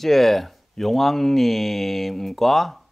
자, 이제 용왕님과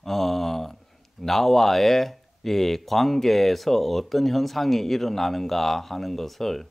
어, 나와의 이 관계에서 어떤 현상이 일어나는가 하는 것을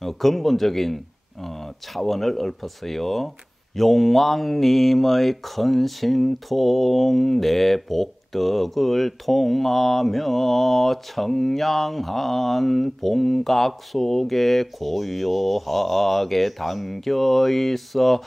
어, 근본적인 어, 차원을 읊었어요. 용왕님의 큰 신통 내 복덕을 통하며 청량한 봉각 속에 고요하게 담겨 있어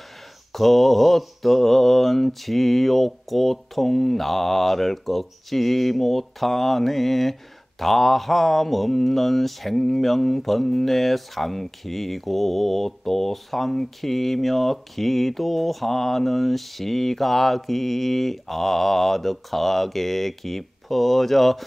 그 어떤 지옥 고통 나를 꺾지 못하네. 다함 없는 생명 번뇌 삼키고 또 삼키며 기도하는 시각이 아득하게 깊어져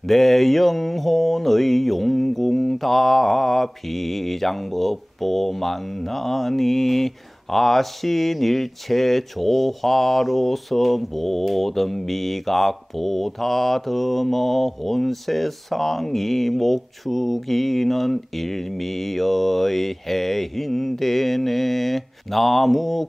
내 영혼의 용궁 다 비장법보 만나니 아신일체 조화로서 모든 미각보다 드머 온 세상이 목축이는 일미의 해인되네. 나무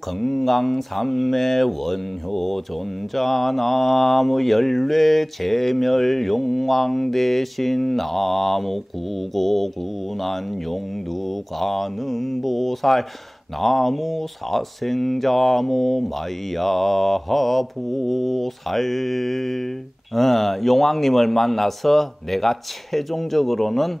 건강삼매 원효 존자 나무 열뇌 제멸 용왕 대신 나무 구고군한 용두 가는 보살 나무 사생자모 마야 보살 어, 용왕님을 만나서 내가 최종적으로는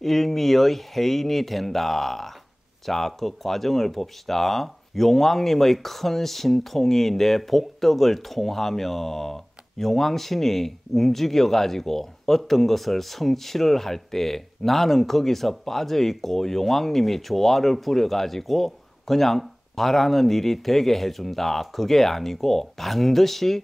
일미의 해인이 된다. 자, 그 과정을 봅시다. 용왕님의 큰 신통이 내 복덕을 통하며 용왕신이 움직여 가지고 어떤 것을 성취를 할 때 나는 거기서 빠져 있고 용왕님이 조화를 부려 가지고 그냥 바라는 일이 되게 해준다. 그게 아니고 반드시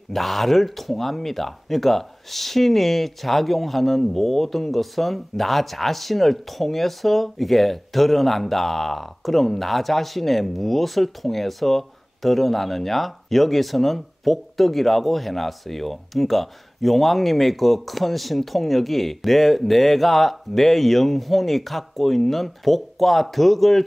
나를 통합니다. 그러니까 신이 작용하는 모든 것은 나 자신을 통해서 이게 드러난다. 그럼 나 자신의 무엇을 통해서 드러나느냐? 여기서는 복덕이라고 해놨어요. 그러니까 용왕님의 그 큰 신통력이 내, 내가, 내 영혼이 갖고 있는 복과 덕을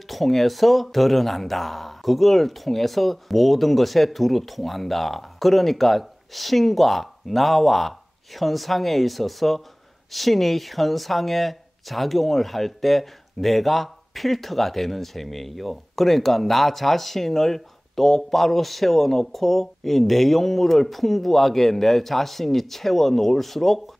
통해서 드러난다. 그걸 통해서 모든 것에 두루 통한다. 그러니까 신과 나와 현상에 있어서 신이 현상에 작용을 할 때 내가 필터가 되는 셈이에요. 그러니까 나 자신을 똑바로 세워놓고 이 내용물을 풍부하게 내 자신이 채워 놓을수록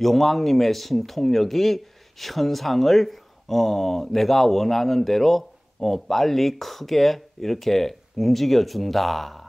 용왕님의 신통력이 현상을 어, 내가 원하는 대로 어, 빨리 크게 이렇게 움직여 준다.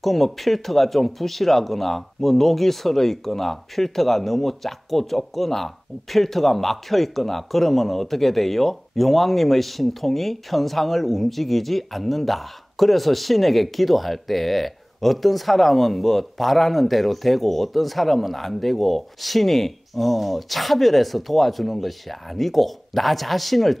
그럼 뭐 필터가 좀 부실하거나 뭐 녹이 설어 있거나 필터가 너무 작고 좁거나 필터가 막혀 있거나 그러면 어떻게 돼요? 용왕님의 신통이 현상을 움직이지 않는다. 그래서 신에게 기도할 때 어떤 사람은 뭐 바라는 대로 되고 어떤 사람은 안 되고 신이 어, 차별해서 도와주는 것이 아니고 나 자신을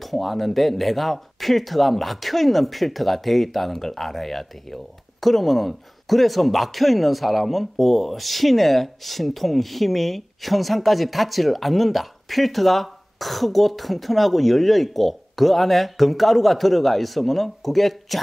통하는데 내가 필터가 막혀 있는 필터가 돼 있다는 걸 알아야 돼요. 그러면은 그래서 막혀 있는 사람은 뭐 신의 신통 힘이 현상까지 닿지를 않는다. 필터가 크고 튼튼하고 열려 있고 그 안에 금가루가 들어가 있으면은 그게 쫙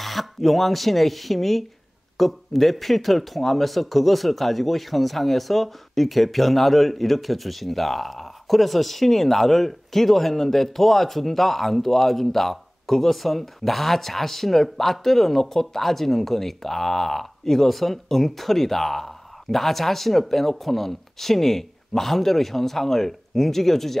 용왕신의 힘이 그 내 필터를 통하면서 그것을 가지고 현상에서 이렇게 변화를 일으켜 주신다. 그래서 신이 나를 기도했는데 도와준다, 안 도와준다. 그것은 나 자신을 빠뜨려 놓고 따지는 거니까 이것은 엉터리다. 나 자신을 빼놓고는 신이 마음대로 현상을 움직여주지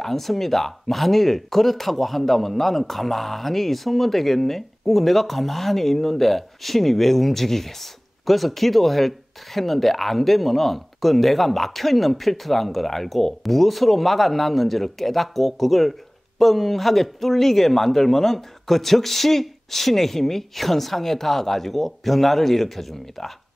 않습니다. 만일 그렇다고 한다면 나는 가만히 있으면 되겠네? 그리고 내가 가만히 있는데 신이 왜 움직이겠어? 그래서 기도했는데 안 되면은 그 내가 막혀 있는 필터라는 걸 알고 무엇으로 막아놨는지를 깨닫고 그걸 뻥하게 뚫리게 만들면은 그 즉시 신의 힘이 현상에 닿아가지고 변화를 일으켜 줍니다.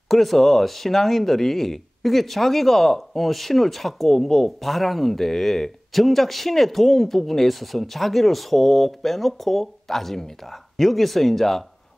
그래서 신앙인들이 이게 자기가 어, 신을 찾고 뭐 바라는데 정작 신의 도움 부분에 있어서는 자기를 속 빼놓고 따집니다. 여기서 이제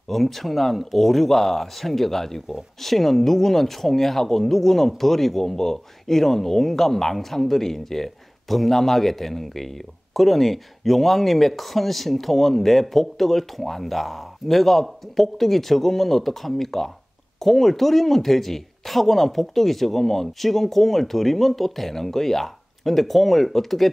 엄청난 오류가 생겨가지고 신은 누구는 총애하고 누구는 버리고 뭐 이런 온갖 망상들이 이제 범람하게 되는 거예요. 그러니 용왕님의 큰 신통은 내 복덕을 통한다. 내가 복덕이 적으면 어떡합니까? 공을 들이면 되지. 타고난 복덕이 적으면 지금 공을 들이면 또 되는 거야. 근데 공을 어떻게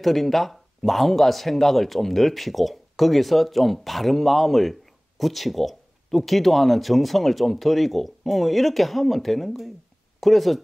들인다? 마음과 생각을 좀 넓히고 거기서 좀 바른 마음을 굳히고 또 기도하는 정성을 좀 들이고 어, 이렇게 하면 되는 거예요. 그래서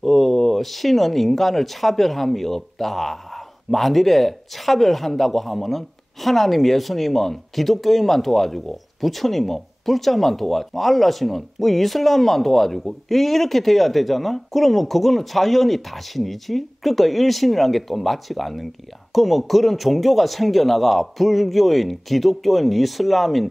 어, 신은 인간을 차별함이 없다. 만일에 차별한다고 하면은 하나님 예수님은 기독교인만 도와주고 부처님은 불자만 도와주고 알라시는 뭐 이슬람만 도와주고 이렇게 돼야 되잖아? 그러면 그거는 자연이 다신이지. 그러니까 일신이라는 게 또 맞지가 않는 기야. 그러면 그런 종교가 생겨나가 불교인 기독교인 이슬람인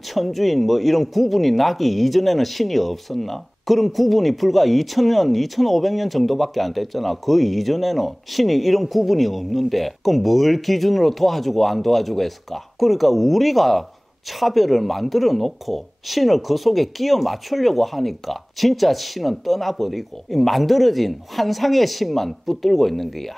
천주인 뭐 이런 구분이 나기 이전에는 신이 없었나? 그런 구분이 불과 2000년, 2500년 정도밖에 안 됐잖아. 그 이전에는 신이 이런 구분이 없는데, 그럼 뭘 기준으로 도와주고 안 도와주고 했을까? 그러니까 우리가 차별을 만들어 놓고 신을 그 속에 끼워 맞추려고 하니까 진짜 신은 떠나버리고 만들어진 환상의 신만 붙들고 있는 거야.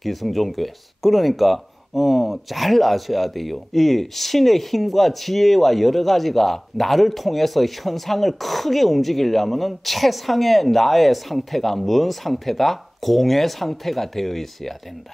기성종교에서. 그러니까 어, 잘 아셔야 돼요. 이 신의 힘과 지혜와 여러 가지가 나를 통해서 현상을 크게 움직이려면은 최상의 나의 상태가 뭔 상태다? 공의 상태가 되어 있어야 된다.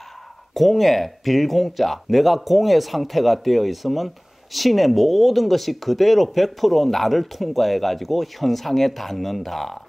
공의 빌공자, 내가 공의 상태가 되어 있으면 신의 모든 것이 그대로 100% 나를 통과해 가지고 현상에 닿는다.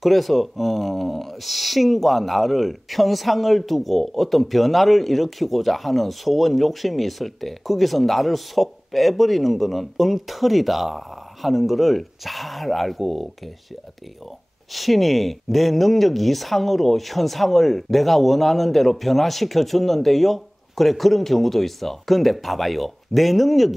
그래서 어, 신과 나를 편상을 두고 어떤 변화를 일으키고자 하는 소원 욕심이 있을 때 거기서 나를 속 빼버리는 것은 엉터리다 하는 것을 잘 알고 계셔야 돼요. 신이 내 능력 이상으로 현상을 내가 원하는 대로 변화시켜 줬는데요. 그래 그런 경우도 있어. 그런데 봐봐요. 내 능력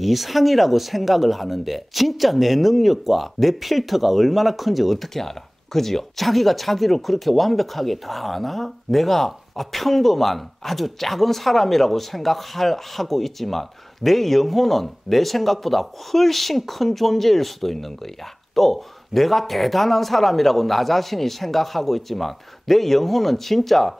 이상이라고 생각을 하는데 진짜 내 능력과 내 필터가 얼마나 큰지 어떻게 알아? 그지요? 자기가 자기를 그렇게 완벽하게 다 아나? 내가 아, 평범한 아주 작은 사람이라고 생각하고 있지만 내 영혼은 내 생각보다 훨씬 큰 존재일 수도 있는 거야. 또 내가 대단한 사람이라고 나 자신이 생각하고 있지만 내 영혼은 진짜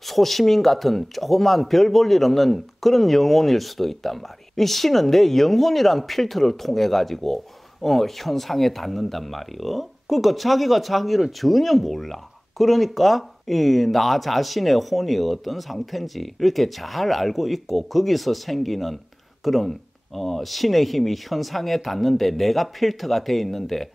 소시민 같은 조그만 별 볼 일 없는 그런 영혼일 수도 있단 말이야. 이 신은 내 영혼이란 필터를 통해 가지고 어, 현상에 닿는단 말이요. 그러니까 자기가 자기를 전혀 몰라. 그러니까 이 나 자신의 혼이 어떤 상태인지 이렇게 잘 알고 있고 거기서 생기는 그런 어, 신의 힘이 현상에 닿는데 내가 필터가 돼 있는데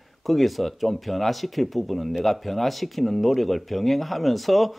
거기서 좀 변화시킬 부분은 내가 변화시키는 노력을 병행하면서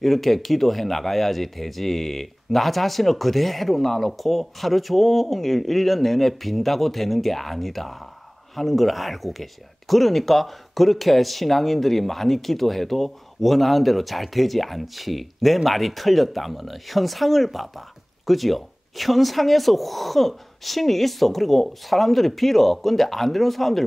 이렇게 기도해 나가야지 되지. 나 자신을 그대로 놔놓고 하루 종일 1년 내내 빈다고 되는 게 아니다. 하는 걸 알고 계셔야 돼. 그러니까 그렇게 신앙인들이 많이 기도해도 원하는 대로 잘 되지 않지. 내 말이 틀렸다면 현상을 봐봐. 그지요? 현상에서 허, 신이 있어. 그리고 사람들이 빌어. 근데 안 되는 사람들이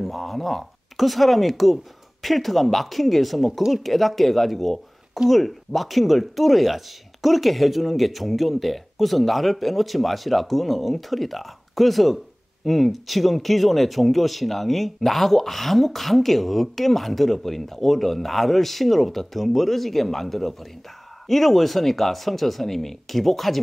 많아. 그 사람이 그 필터가 막힌 게 있으면 그걸 깨닫게 해가지고 그걸 막힌 걸 뚫어야지. 그렇게 해주는 게 종교인데. 그래서 나를 빼놓지 마시라. 그거는 엉터리다. 그래서 음, 지금 기존의 종교 신앙이 나하고 아무 관계 없게 만들어 버린다. 오히려 나를 신으로부터 더 멀어지게 만들어 버린다. 이러고 있으니까 성처 스님이 기복하지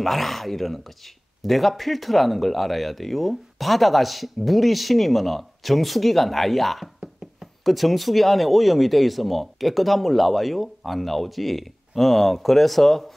마라 이러는 거지. 내가 필터라는 걸 알아야 돼요. 바다가 시, 물이 신이면 정수기가 나야. 그 정수기 안에 오염이 돼 있으면 깨끗한 물 나와요? 안 나오지. 어, 그래서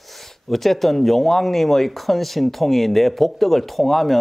어쨌든 용왕님의 큰 신통이 내 복덕을 통하면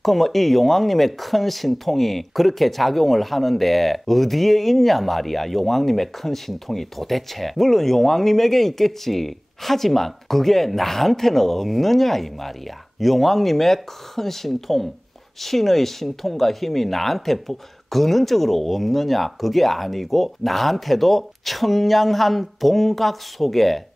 그럼 이 용왕님의 큰 신통이 그렇게 작용을 하는데 어디에 있냐 말이야. 용왕님의 큰 신통이 도대체. 물론 용왕님에게 있겠지. 하지만 그게 나한테는 없느냐 이 말이야. 용왕님의 큰 신통, 신의 신통과 힘이 나한테 근원적으로 없느냐 그게 아니고 나한테도 청량한 봉각 속에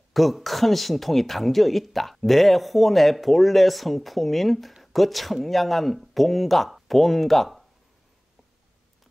그 큰 신통이 담겨 있다. 내 혼의 본래 성품인 그 청량한 본각, 본각,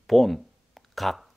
본각.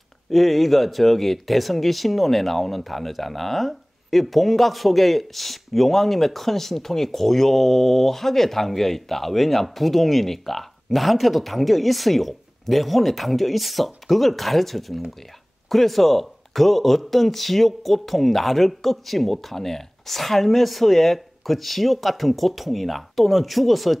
이, 이거 저기 대성기 신론에 나오는 단어잖아. 이 본각 속에 용왕님의 큰 신통이 고요하게 담겨 있다. 왜냐? 부동이니까. 나한테도 담겨 있어요. 내 혼에 담겨 있어. 그걸 가르쳐 주는 거야. 그래서 그 어떤 지옥 고통 나를 꺾지 못하네. 삶에서의 그 지옥 같은 고통이나 또는 죽어서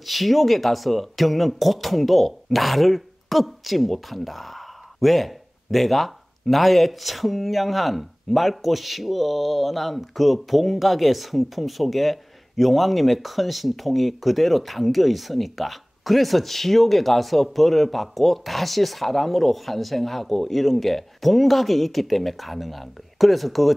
지옥에 가서 겪는 고통도 나를 꺾지 못한다. 왜? 내가 나의 청량한 맑고 시원한 그 봉각의 성품 속에 용왕님의 큰 신통이 그대로 담겨 있으니까 그래서 지옥에 가서 벌을 받고 다시 사람으로 환생하고 이런 게 봉각이 있기 때문에 가능한 거예요. 그래서 그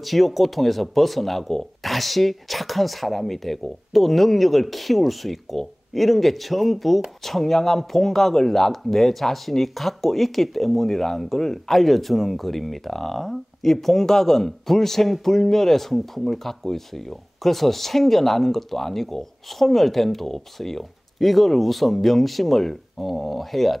지옥 고통에서 벗어나고 다시 착한 사람이 되고 또 능력을 키울 수 있고 이런 게 전부 청량한 봉각을 내 자신이 갖고 있기 때문이라는 걸 알려주는 글입니다. 이 봉각은 불생불멸의 성품을 갖고 있어요. 그래서 생겨나는 것도 아니고 소멸됨도 없어요. 이거를 우선 명심을 어, 해야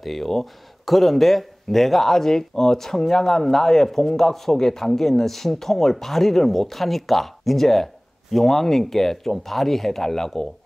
돼요. 그런데 내가 아직 어, 청량한 나의 봉각 속에 담겨 있는 신통을 발휘를 못하니까 이제 용왕님께 좀 발휘해 달라고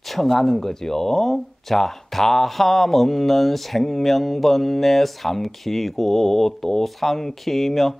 청하는 거죠. 자, 다함 없는 생명 번뇌 삼키고 또 삼키며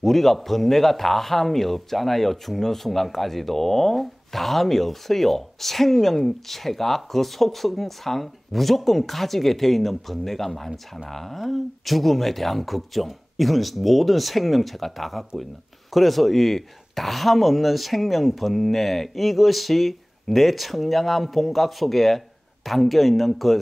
우리가 번뇌가 다함이 없잖아요. 죽는 순간까지도. 다함이 없어요. 생명체가 그 속성상 무조건 가지게 돼 있는 번뇌가 많잖아. 죽음에 대한 걱정. 이건 모든 생명체가 다 갖고 있는. 그래서 이 다함 없는 생명 번뇌 이것이 내 청량한 본각 속에 담겨 있는 그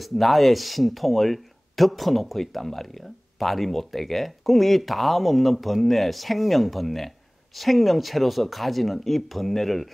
나의 신통을 덮어놓고 있단 말이에요. 발이 못 되게. 그럼 이 다음 없는 번뇌, 생명 번뇌, 생명체로서 가지는 이 번뇌를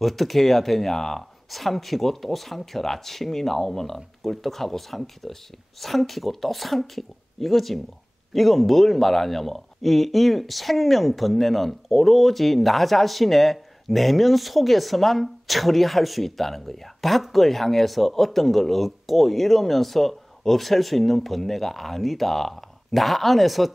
어떻게 해야 되냐? 삼키고 또 삼켜라. 침이 나오면은 꿀떡하고 삼키듯이. 삼키고 또 삼키고. 이거지 뭐. 이건 뭘 말하냐면, 이, 이 생명 번뇌는 오로지 나 자신의 내면 속에서만 처리할 수 있다는 거야. 밖을 향해서 어떤 걸 얻고 이러면서 없앨 수 있는 번뇌가 아니다. 나 안에서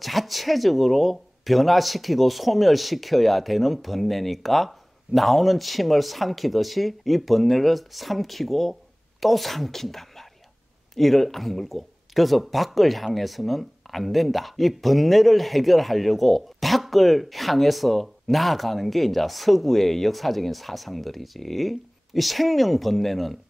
자체적으로 변화시키고 소멸시켜야 되는 번뇌니까 나오는 침을 삼키듯이 이 번뇌를 삼키고 또 삼킨단 말이야. 이를 악물고. 그래서 밖을 향해서는 안 된다. 이 번뇌를 해결하려고 밖을 향해서 나아가는 게 이제 서구의 역사적인 사상들이지. 이 생명 번뇌는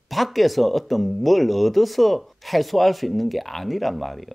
밖에서 어떤 뭘 얻어서 해소할 수 있는 게 아니란 말이에요.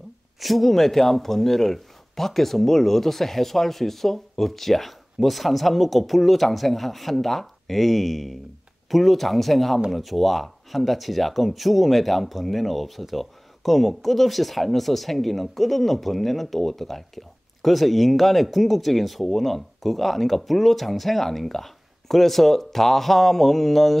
죽음에 대한 번뇌를 밖에서 뭘 얻어서 해소할 수 있어? 없지야. 뭐 산삼 먹고 불로 장생한다? 에이, 불로 장생하면 좋아. 한다 치자. 그럼 죽음에 대한 번뇌는 없어져. 그럼 뭐 끝없이 살면서 생기는 끝없는 번뇌는 또 어떡할게요? 그래서 인간의 궁극적인 소원은 그거 아닌가? 불로 장생 아닌가? 그래서 다함 없는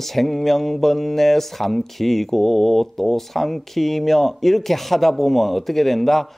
생명번뇌 삼키고 또 삼키며 이렇게 하다 보면 어떻게 된다?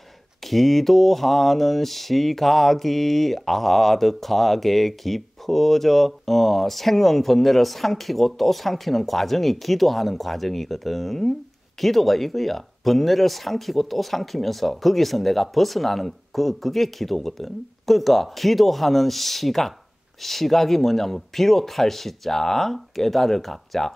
기도하는 시각이 아득하게 깊어져 어, 생명 번뇌를 삼키고 또 삼키는 과정이 기도하는 과정이거든. 기도가 이거야. 번뇌를 삼키고 또 삼키면서 거기서 내가 벗어나는 그 그게 기도거든. 그러니까 기도하는 시각 시각이 뭐냐면 비롯할 시자, 깨달을 각자.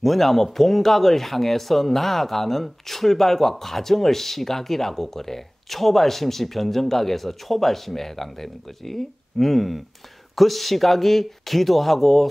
뭐냐면 본각을 향해서 나아가는 출발과 과정을 시각이라고 그래. 초발심시 변정각에서 초발심에 해당되는 거지. 음. 그 시각이 기도하고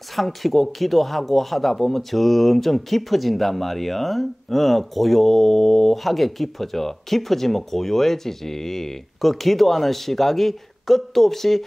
삼키고 기도하고 하다 보면 점점 깊어진단 말이야. 어, 고요하게 깊어져. 깊어지면 고요해지지. 그 기도하는 시각이 끝도 없이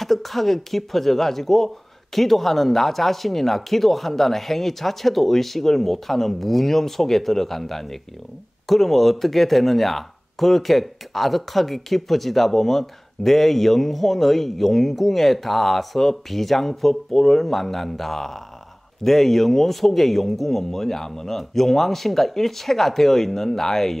아득하게 깊어져 가지고 기도하는 나 자신이나 기도한다는 행위 자체도 의식을 못하는 무념 속에 들어간다는 얘기요. 그러면 어떻게 되느냐? 그렇게 아득하게 깊어지다 보면 내 영혼의 용궁에 닿아서 비장법보를 만난다. 내 영혼 속의 용궁은 뭐냐 하면은 용왕신과 일체가 되어 있는 나의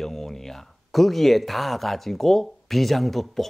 영혼이야. 거기에 닿아가지고 비장법보,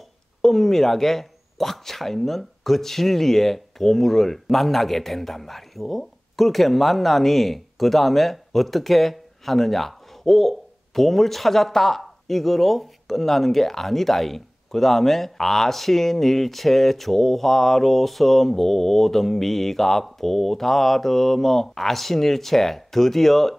은밀하게 꽉 차 있는 그 진리의 보물을 만나게 된단 말이요. 그렇게 만나니 그 다음에 어떻게 하느냐? 오, 보물 찾았다. 이거로 끝나는 게 아니다잉. 그 다음에 아신일체 조화로서 모든 미각 보다듬어 아신일체 드디어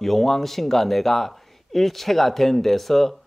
용왕신과 내가 일체가 된 데서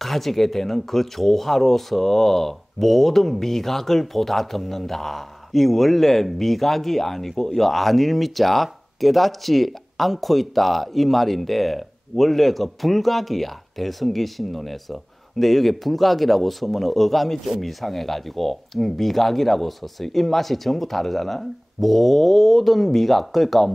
가지게 되는 그 조화로서 모든 미각을 보다듬는다. 이 원래 미각이 아니고 안일미자 깨닫지 않고 있다 이 말인데 원래 그 불각이야 대성기 신론에서 근데 여기 불각이라고 쓰면 어감이 좀 이상해가지고 음, 미각이라고 썼어요. 입맛이 전부 다르잖아. 모든 미각, 그러니까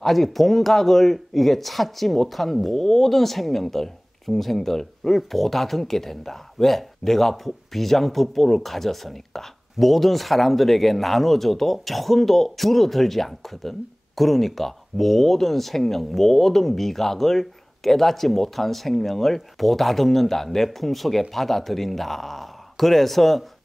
아직 본각을 이게 찾지 못한 모든 생명들, 중생들을 보다듬게 된다. 왜? 내가 비장법보를 가졌으니까. 모든 사람들에게 나눠줘도 조금도 줄어들지 않거든. 그러니까 모든 생명, 모든 미각을 깨닫지 못한 생명을 보다듬는다. 내 품속에 받아들인다. 그래서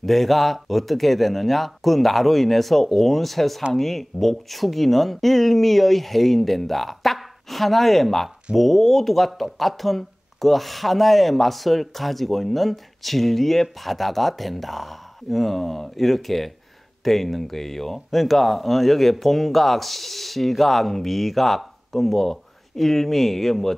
내가 어떻게 되느냐? 그 나로 인해서 온 세상이 목축이는 일미의 해인된다. 딱 하나의 맛. 모두가 똑같은 그 하나의 맛을 가지고 있는 진리의 바다가 된다. 어, 이렇게 돼 있는 거예요. 그러니까 어, 여기 본각, 시각, 미각, 그뭐 일미 이게 뭐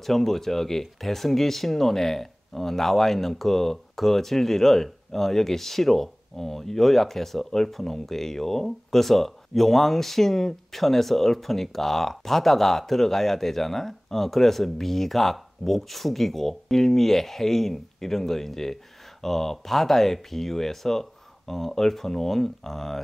전부 저기 대승기 신론에 어, 나와 있는 그, 그 진리를 어, 여기 시로 어, 요약해서 읊어놓은 거예요. 그래서 용왕신 편에서 읊으니까 바다가 들어가야 되잖아. 어, 그래서 미각, 목축이고 일미의 해인 이런 거 이제 어, 바다에 비유해서 어, 읊어놓은 어,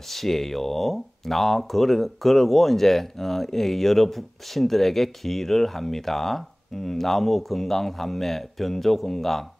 시예요. 나 그러, 그러고 이제 어, 여러 신들에게 기를 합니다. 음, 나무 건강 삼매, 변조 건강,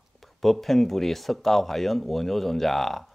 법행불이, 석가화연, 원효존자,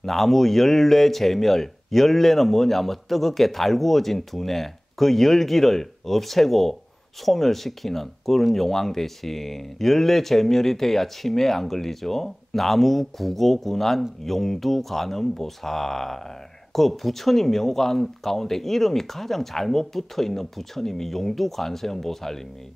나무 열뇌 제멸. 열뇌는 뭐냐면 뜨겁게 달구어진 두뇌. 그 열기를 없애고 소멸시키는 그런 용왕 대신 열뇌 제멸이 돼야 치매에 안 걸리죠. 나무 구고 군한 용두관음 보살. 그 부처님 명호관 가운데 이름이 가장 잘못 붙어 있는 부처님이 용두 관세음 보살님이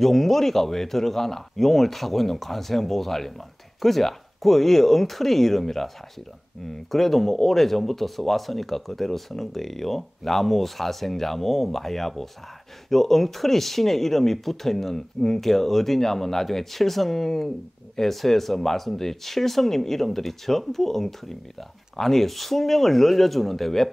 용머리가 왜 들어가나? 용을 타고 있는 관세음 보살님한테. 그죠? 그이 엉터리 이름이라 사실은. 음, 그래도 뭐 오래 전부터 써왔으니까 그대로 쓰는 거예요. 나무 사생자모 마야보살. 요 엉터리 신의 이름이 붙어 있는 게 어디냐면 나중에 칠성에서에서 말씀드린 칠성님 이름들이 전부 엉터리입니다. 아니 수명을 늘려주는데 왜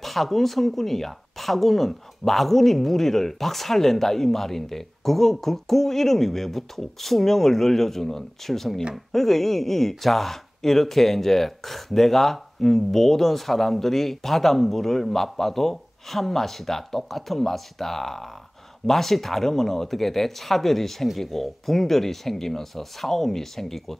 파군 성군이야? 파군은 마군이 무리를 박살낸다 이 말인데 그거 그, 그 이름이 왜 붙어? 수명을 늘려주는 칠성님. 그러니까 이 이자 이렇게 이제 내가 음, 모든 사람들이 바닷물을 맛봐도 한 맛이다. 똑같은 맛이다. 맛이 다르면 어떻게 돼? 차별이 생기고 분별이 생기면서 싸움이 생기고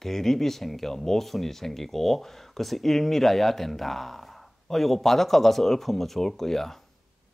대립이 생겨 모순이 생기고 그래서 일밀어야 된다. 어, 이거 바닷가 가서 읊으면 좋을 거야.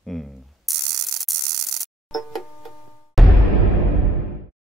음.